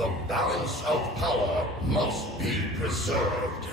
The balance of power must be preserved.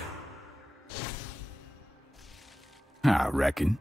I reckon.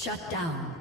Shut down.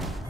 Blue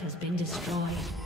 Has been destroyed.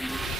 you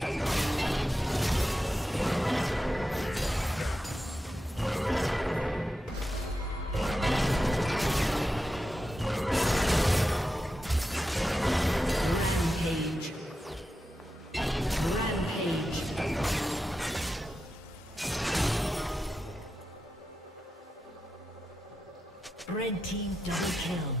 Double kill.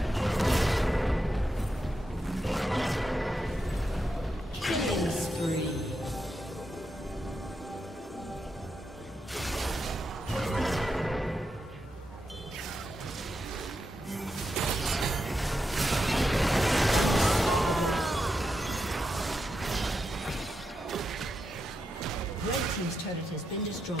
has been destroyed.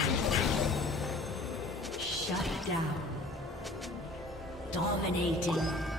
Shut down. Dominating.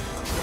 Yeah.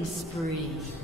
killing spree.